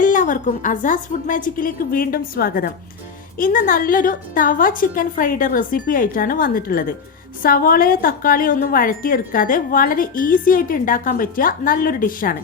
എല്ലാവർക്കും അസാസ് ഫുഡ് മാജിക്കിലേക്ക് വീണ്ടും സ്വാഗതം. ഇന്ന് നല്ലൊരു തവ ചിക്കൻ ഫ്രൈഡ് റെസിപ്പി ആയിട്ടാണ് വന്നിട്ടുള്ളത്. സവാളയോ തക്കാളിയോ ഒന്നും വഴറ്റിയെടുക്കാതെ വളരെ ഈസി ആയിട്ട് ഉണ്ടാക്കാൻ പറ്റിയ നല്ലൊരു ഡിഷാണ്.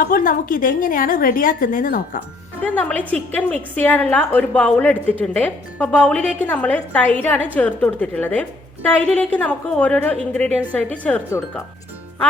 അപ്പോൾ നമുക്ക് ഇതെങ്ങനെയാണ് റെഡിയാക്കുന്നതെന്ന് നോക്കാം. ആദ്യം നമ്മൾ ചിക്കൻ മിക്സ് ചെയ്യാനുള്ള ഒരു ബൗൾ എടുത്തിട്ടുണ്ട്. അപ്പോൾ ബൗളിലേക്ക് നമ്മൾ തൈരാണ് ചേർത്ത് കൊടുത്തിട്ടുള്ളത്. തൈരിലേക്ക് നമുക്ക് ഓരോരോ ഇൻഗ്രീഡിയൻസ് ആയിട്ട് ചേർത്ത് കൊടുക്കാം.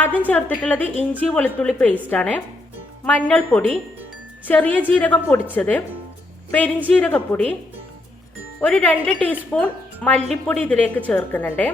ആദ്യം ചേർത്തിട്ടുള്ളത് ഇഞ്ചി വെളുത്തുള്ളി പേസ്റ്റ് ആണ്. മഞ്ഞൾപ്പൊടി ചെറിയ ജീരകം പൊടിച്ചത് പെരിഞ്ജീരകപ്പൊടി ഒരു രണ്ട് ടീസ്പൂൺ മല്ലിപ്പൊടി ഇതിലേക്ക് ചേർക്കുന്നുണ്ട്.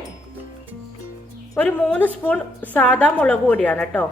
ഒരു മൂന്ന് സ്പൂൺ സാധാ മുളക് പൊടിയാണ് കേട്ടോ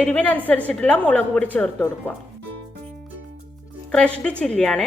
എരിവിനനുസരിച്ചിട്ടുള്ള മുളക് പൊടി ചേർത്ത് കൊടുക്കുക. ക്രഷ്ഡ് ചില്ലിയാണ്.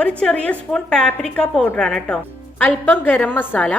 ഒരു ചെറിയ സ്പൂൺ പാപ്രിക്ക പൗഡറാണ് കേട്ടോ അല്പം ഗരം മസാല.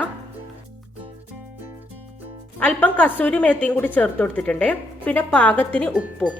അല്പം കസൂരി മേത്തിയും കൂടി ചേർത്ത് കൊടുത്തിട്ടുണ്ട്. പിന്നെ പാകത്തിന് ഉപ്പും.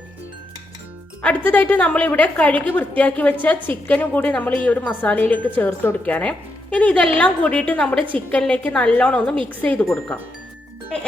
അടുത്തതായിട്ട് നമ്മൾ ഇവിടെ കഴുകി വൃത്തിയാക്കി വെച്ച ചിക്കനും കൂടി നമ്മൾ ഈ ഒരു മസാലയിലേക്ക് ചേർത്ത് കൊടുക്കുകയാണ്. ഇനി ഇതെല്ലാം കൂടിയിട്ട് നമ്മുടെ ചിക്കനിലേക്ക് നല്ലോണം ഒന്ന് മിക്സ് ചെയ്ത് കൊടുക്കാം.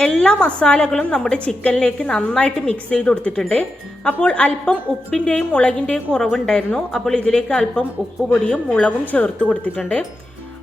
എല്ലാ മസാലകളും നമ്മുടെ ചിക്കനിലേക്ക് നന്നായിട്ട് മിക്സ് ചെയ്ത് കൊടുത്തിട്ടുണ്ട്. അപ്പോൾ അല്പം ഉപ്പിന്റെയും മുളകിന്റെയും കുറവുണ്ടായിരുന്നു. അപ്പോൾ ഇതിലേക്ക് അല്പം ഉപ്പ് പൊടിയും മുളകും ചേർത്ത് കൊടുത്തിട്ടുണ്ട്.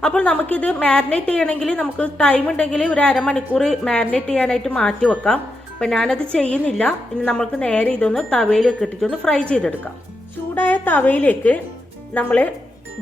അപ്പോൾ നമുക്കിത് മാരിനേറ്റ് ചെയ്യണമെങ്കിൽ നമുക്ക് ടൈം ഉണ്ടെങ്കിൽ ഒരു അരമണിക്കൂർ മാരിനേറ്റ് ചെയ്യാനായിട്ട് മാറ്റി വെക്കാം. അപ്പം ഞാനത് ചെയ്യുന്നില്ല. ഇനി നമുക്ക് നേരെ ഇതൊന്ന് തവയിലേക്ക് ഇട്ടിട്ടൊന്ന് ഫ്രൈ ചെയ്തെടുക്കാം. ചൂടായ തവയിലേക്ക് നമ്മൾ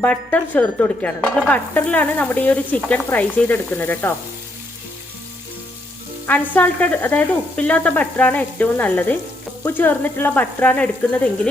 ബട്ടർ ചേർത്ത് കൊടുക്കുകയാണ്. നമ്മൾ ബട്ടറിലാണ് നമ്മുടെ ഈ ഒരു ചിക്കൻ ഫ്രൈ ചെയ്തെടുക്കുന്നത് കേട്ടോ. അൺസാൾട്ടഡ് അതായത് ഉപ്പില്ലാത്ത ബട്ടറാണ് ഏറ്റവും നല്ലത്. ഉപ്പ് ചേർന്നിട്ടുള്ള ബട്ടറാണ് എടുക്കുന്നതെങ്കിൽ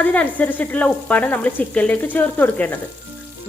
അതിനനുസരിച്ചിട്ടുള്ള ഉപ്പാണ് നമ്മൾ ചിക്കനിലേക്ക് ചേർത്ത് കൊടുക്കേണ്ടത്.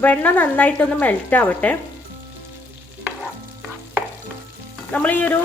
വെണ്ണ നന്നായിട്ടൊന്ന് മെൽറ്റ് ആവട്ടെ നമ്മൾ ഈ ഒരു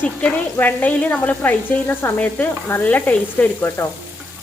ചിക്കന് വെണ്ണയിൽ നമ്മൾ ഫ്രൈ ചെയ്യുന്ന സമയത്ത് നല്ല ടേസ്റ്റ് ആയിരിക്കും കേട്ടോ.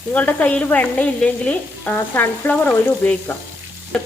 നിങ്ങളുടെ കയ്യിൽ വെണ്ണയില്ലെങ്കിൽ സൺഫ്ലവർ ഓയിൽ ഉപയോഗിക്കാം.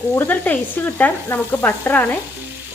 കൂടുതൽ ടേസ്റ്റ് കിട്ടാൻ നമുക്ക് ബട്ടറാണ്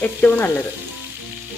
ഏറ്റവും നല്ലത്.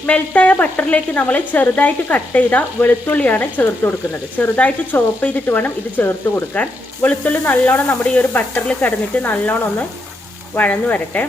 മെൽറ്റായ ബട്ടറിലേക്ക് നമ്മൾ ചെറുതായിട്ട് കട്ട് ചെയ്ത വെളുത്തുള്ളിയാണ് ചേർത്ത് കൊടുക്കുന്നത്. ചെറുതായിട്ട് ചോപ്പ് ചെയ്തിട്ട് വേണം ഇത് ചേർത്ത് കൊടുക്കാൻ. വെളുത്തുള്ളി നല്ലോണം നമ്മുടെ ഈ ഒരു ബട്ടറിൽ കിടന്നിട്ട് നല്ലോണം ഒന്ന് വഴന്നു വരട്ടെ.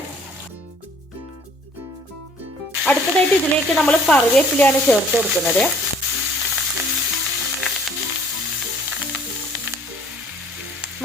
അടുത്തതായിട്ട് ഇതിലേക്ക് നമ്മൾ കറിവേപ്പിലയാണ് ചേർത്ത് കൊടുക്കുന്നത്.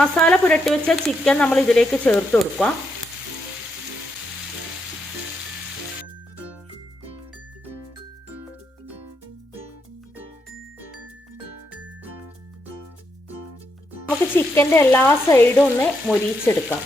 മസാല പുരട്ടി വെച്ച ചിക്കൻ നമ്മൾ ഇതിലേക്ക് ചേർത്ത് കൊടുക്കുക. നമുക്ക് ചിക്കന്റെ എല്ലാ സൈഡും ഒന്ന് മൊരിച്ചെടുക്കാം.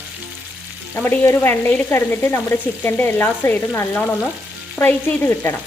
നമ്മുടെ ഈ ഒരു വെണ്ണയിൽ കിടന്നിട്ട് നമ്മുടെ ചിക്കന്റെ എല്ലാ സൈഡും നല്ലോണം ഒന്ന് ഫ്രൈ ചെയ്ത് കിട്ടണം.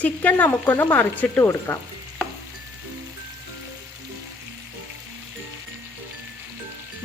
ചിക്കൻ നമുക്കൊന്ന് മറിച്ചിട്ട് കൊടുക്കാം.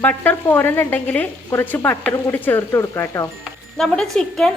ബട്ടർ പോരെന്നുണ്ടെങ്കിൽ കുറച്ച് ബട്ടറും കൂടി ചേർത്ത് കൊടുക്കാം കേട്ടോ. നമ്മുടെ ചിക്കൻ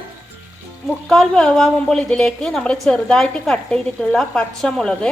മുക്കാൽ വേവാകുമ്പോൾ ഇതിലേക്ക് നമ്മൾ ചെറുതായിട്ട് കട്ട് ചെയ്തിട്ടുള്ള പച്ചമുളക്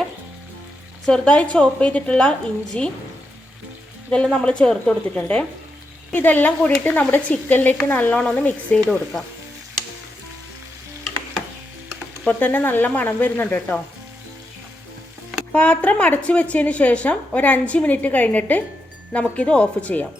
ചെറുതായി ചോപ്പ് ചെയ്തിട്ടുള്ള ഇഞ്ചി ഇതെല്ലാം നമ്മൾ ചേർത്ത് കൊടുത്തിട്ടുണ്ട്. ഇതെല്ലാം കൂടിയിട്ട് നമ്മുടെ ചിക്കനിലേക്ക് നല്ലോണം ഒന്ന് മിക്സ് ചെയ്ത് കൊടുക്കാം. ഇപ്പോൾ തന്നെ നല്ല മണം വരുന്നുണ്ട് കേട്ടോ. പാത്രം അടച്ചു വെച്ചതിന് ശേഷം ഒരു അഞ്ച് മിനിറ്റ് കഴിഞ്ഞിട്ട് നമുക്കിത് ഓഫ് ചെയ്യാം.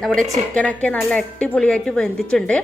നമ്മുടെ ചിക്കനൊക്കെ നല്ല അടിപൊളിയായിട്ട് വെന്തിട്ടുണ്ട്.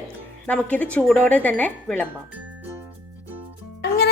നമുക്കിത് ചൂടോടെ തന്നെ വിളമ്പാം.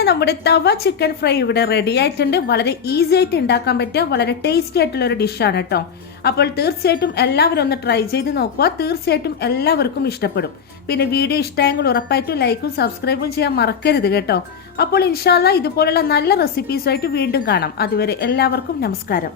നമ്മുടെ തവ ചിക്കൻ ഫ്രൈ ഇവിടെ റെഡി ആയിട്ടുണ്ട്. വളരെ ഈസി ആയിട്ട് ഉണ്ടാക്കാൻ പറ്റിയ വളരെ ടേസ്റ്റി ആയിട്ടുള്ള ഒരു ഡിഷാണ് കേട്ടോ അപ്പോൾ തീർച്ചയായിട്ടും എല്ലാവരും ഒന്ന് ട്രൈ ചെയ്ത് നോക്കുക. തീർച്ചയായിട്ടും എല്ലാവർക്കും ഇഷ്ടപ്പെടും. പിന്നെ വീഡിയോ ഇഷ്ടമായെങ്കിൽ ഉറപ്പായിട്ടും ലൈക്കും സബ്സ്ക്രൈബും ചെയ്യാൻ മറക്കരുത് കേട്ടോ. അപ്പോൾ ഇൻഷാല്ല ഇതുപോലുള്ള നല്ല റെസിപ്പീസുമായിട്ട് വീണ്ടും കാണാം. അതുവരെ എല്ലാവർക്കും നമസ്കാരം.